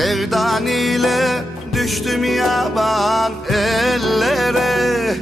Sevdan ile düştüm yaban ellere.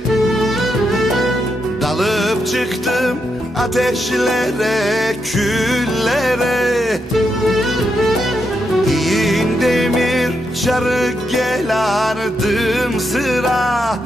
Dalıp çıktım ateşlere, küllere. İyin demir çarık gelardım sıra.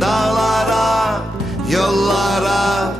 Dağlara, yollara,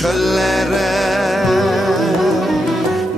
çöllere.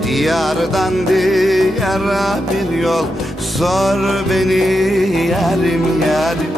Diyardan diyara bir yol Sor beni yarim yarim.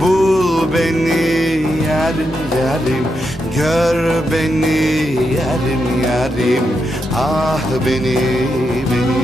Bul beni yarim yarim. Gör beni yarim yarim. Ah beni beni.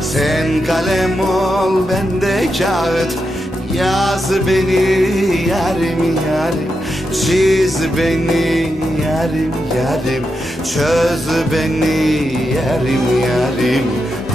Sen kalem ol ben de kağıt. Yaz beni yarim yarim. Çiz beni yarim yarim. Çöz beni yarim yarim.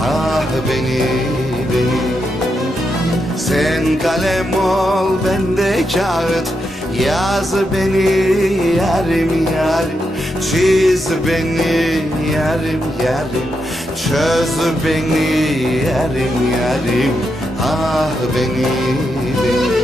Ah beni beni sen kalem ol ben de kağıt. Yaz beni yarim yarim. Çiz beni yarim yarim. Çöz beni yarim yarim. Ah beni beni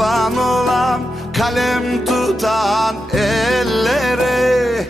Kurban olam kalem tutan ellere.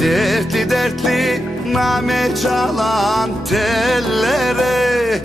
Dertli dertli name çalan tellere.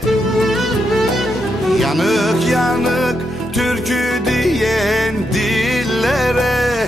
Yanık yanık türkü diyen dillere.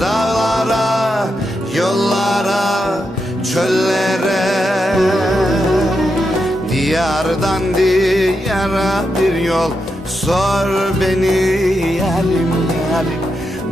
Dağlara, yollara, çöllere. Diyardan diyara bir yol Sor beni yarim yarim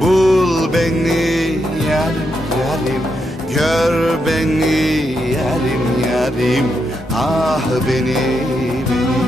Bul beni yarim yarim Gör beni yarim yarim Ah beni beni.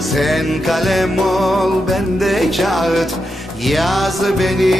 Sen kalem ol ben de kağıt Yaz beni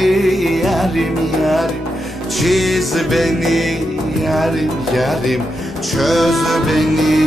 yarim yarim Çiz beni yarim yarim Çöz beni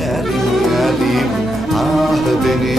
yarim yarim Ah beni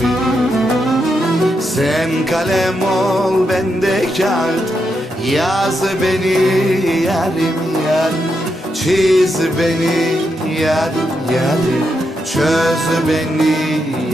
beni Sen kalem ol ben de kağıt. Yaz beni yarim yarim Çiz beni yarim yarim. Çöz beni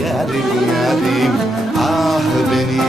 yarim yarim. Ah beni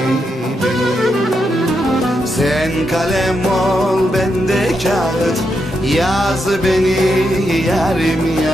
beni Sen kalem ol ben de kağıt. Yaz beni yarim yarim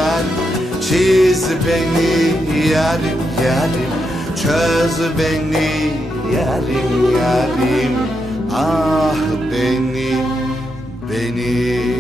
Çiz beni yarim yarim Çöz beni yarim yarim. Ah beni beni